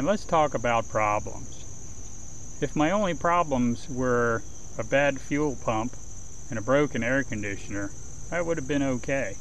and let's talk about problems. If my only problems were a bad fuel pump and a broken air conditioner, I would have been okay.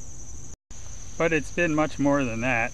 But it's been much more than that.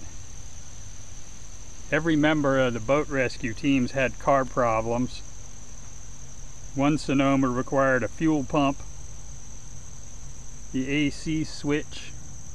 Every member of the boat rescue teams had car problems. One Sonoma required a fuel pump. The AC switch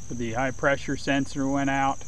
the high pressure sensor went out.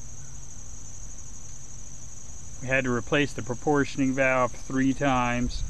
We had to replace the proportioning valve three times.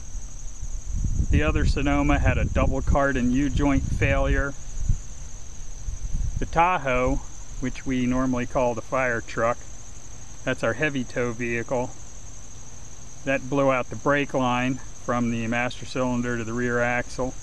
The other Sonoma had a double cardan U-joint failure. The Tahoe, which we normally call the fire truck, that's our heavy tow vehicle, that blew out the brake line from the master cylinder to the rear axle.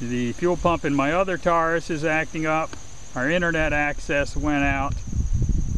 The fuel pump in my other Taurus is acting up. Our internet access went out.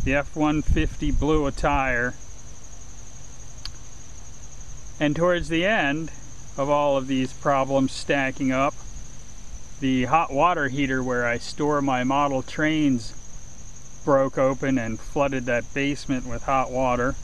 The F-150 blew a tire. And towards the end of all of these problems stacking up, the hot water heater where I store my model trains broke open and flooded that basement with hot water.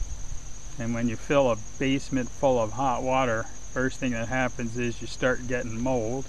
And when you fill a basement full of hot water, first thing that happens is you start getting mold.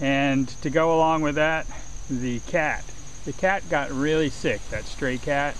And to go along with that, the cat. The cat got really sick, that stray cat.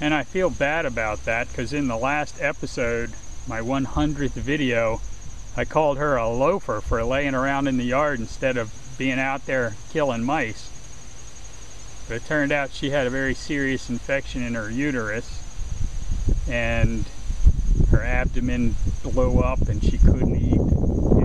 And I feel bad about that because in the last episode, my 100th video, I called her a loafer for laying around in the yard instead of being out there killing mice. But it turned out she had a very serious infection in her uterus and her abdomen blew up and she couldn't eat.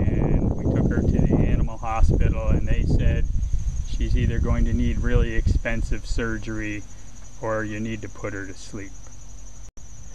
And we took her to the animal hospital and they said she's either going to need really expensive surgery or you need to put her to sleep.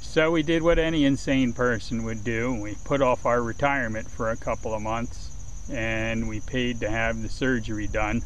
So we did what any insane person would do. We put off our retirement for a couple of months and we paid to have the surgery done.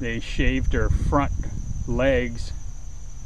They shaved her front legs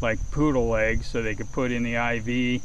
like poodle legs so they could put in the IV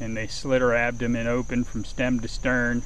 and they slit her abdomen open from stem to stern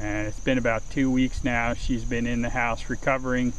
and it's been about two weeks now she's been in the house recovering.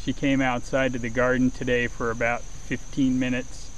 She came outside to the garden today for about 15 minutes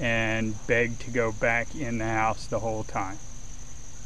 and begged to go back in the house the whole time.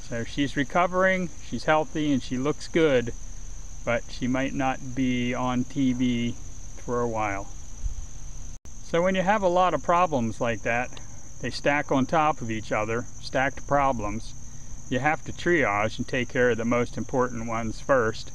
So she's recovering she's healthy and she looks good but she might not be on TV for a while. So when you have a lot of problems like that they stack on top of each other stacked problems you have to triage and take care of the most important ones first.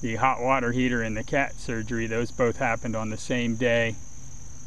The hot water heater and the cat surgery, those both happened on the same day,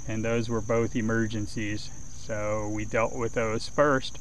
and those were both emergencies. So we dealt with those first,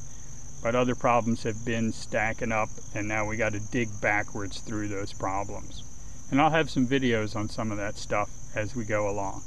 but other problems have been stacking up, and now we got to dig backwards through those problems. And I'll have some videos on some of that stuff as we go along.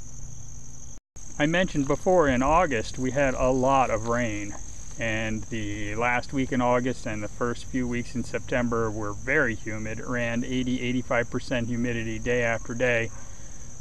I mentioned before in August we had a lot of rain and the last week in August and the first few weeks in September were very humid. Ran 80-85% humidity day after day.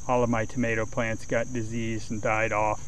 All of my tomato plants got diseased and died off.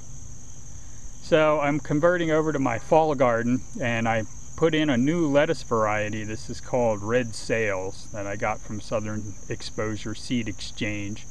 So I'm converting over to my fall garden and I put in a new lettuce variety. This is called Red Sails that I got from Southern Exposure Seed Exchange.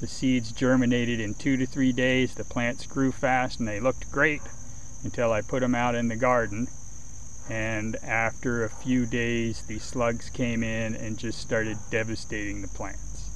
The seeds germinated in two to three days. The plants grew fast and they looked great until I put them out in the garden. And after a few days, the slugs came in and just started devastating the plants.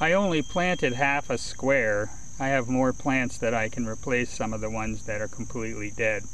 I only planted half a square. I have more plants that I can replace some of the ones that are completely dead.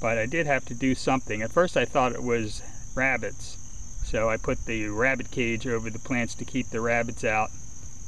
But I did have to do something. At first I thought it was rabbits. So I put the rabbit cage over the plants to keep the rabbits out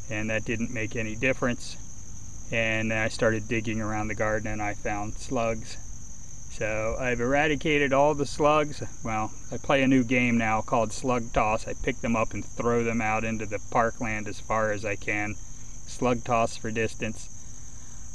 and that didn't make any difference and I started digging around the garden and I found slugs. So I've eradicated all the slugs. Well, I play a new game now called Slug Toss. I pick them up and throw them out into the parkland as far as I can. Slug Toss for distance.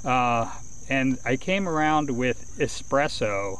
Uh, and I came around with espresso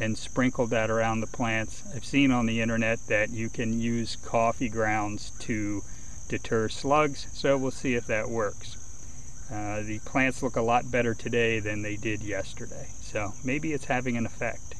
and sprinkled that around the plants. I've seen on the internet that you can use coffee grounds to deter slugs, so we'll see if that works. Uh, the plants look a lot better today than they did yesterday. So maybe it's having an effect.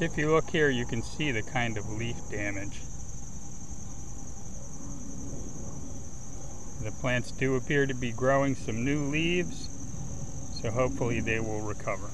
If you look here, you can see the kind of leaf damage. The plants do appear to be growing some new leaves, so hopefully they will recover.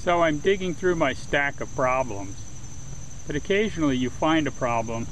So I'm digging through my stack of problems, but occasionally you find a problem.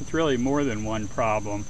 It's really more than one problem.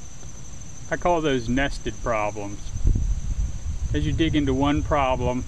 I call those nested problems. As you dig into one problem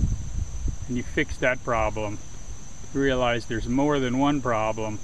and you fix that problem, you realize there's more than one problem.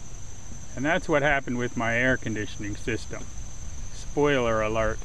And that's what happened with my air conditioning system. Spoiler alert,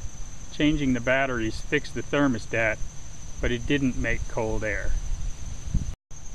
changing the batteries fixed the thermostat, but it didn't make cold air.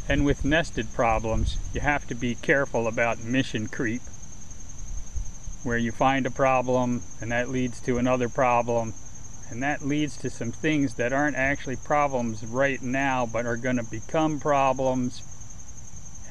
And with nested problems, you have to be careful about mission creep, where you find a problem and that leads to another problem, and that leads to some things that aren't actually problems right now, but are going to become problems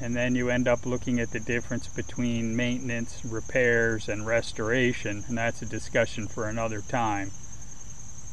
and then you end up looking at the difference between maintenance, repairs, and restoration, and that's a discussion for another time.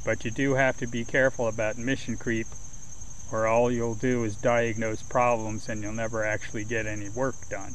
But you do have to be careful about mission creep, or all you'll do is diagnose problems and you'll never actually get any work done.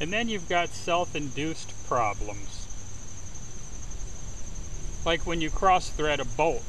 And then you've got self-induced problems like when you cross thread a bolt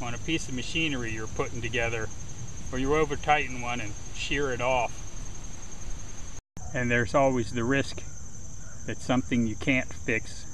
on a piece of machinery you're putting together or you over tighten one and shear it off and there's always the risk that something you can't fix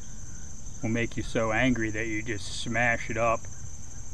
will make you so angry that you just smash it up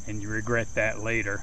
and you regret that later.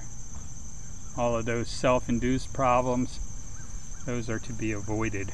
All of those self-induced problems those are to be avoided.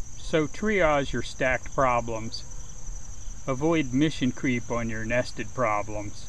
So triage your stacked problems. Avoid mission creep on your nested problems.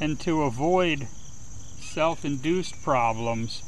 And to avoid self-induced problems,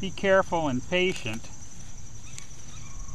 be careful and patient.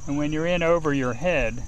And when you're in over your head,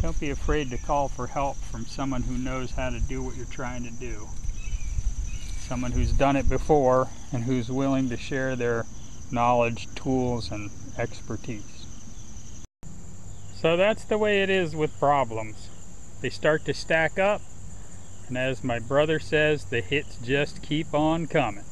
don't be afraid to call for help from someone who knows how to do what you're trying to do. Someone who's done it before and who's willing to share their knowledge, tools, and expertise. So that's the way it is with problems. They start to stack up, and as my brother says, the hits just keep on coming.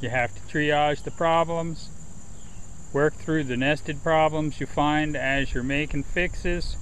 You have to triage the problems, work through the nested problems you find as you're making fixes,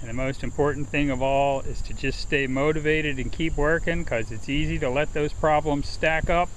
and the most important thing of all is to just stay motivated and keep working because it's easy to let those problems stack up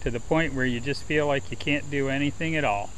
to the point where you just feel like you can't do anything at all.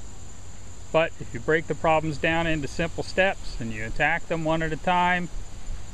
But if you break the problems down into simple steps and you attack them one at a time,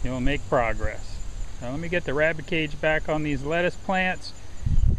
you'll make progress. Now let me get the rabbit cage back on these lettuce plants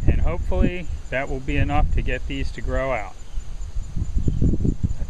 and hopefully that will be enough to get these to grow out.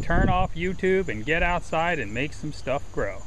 Turn off YouTube and get outside and make some stuff grow.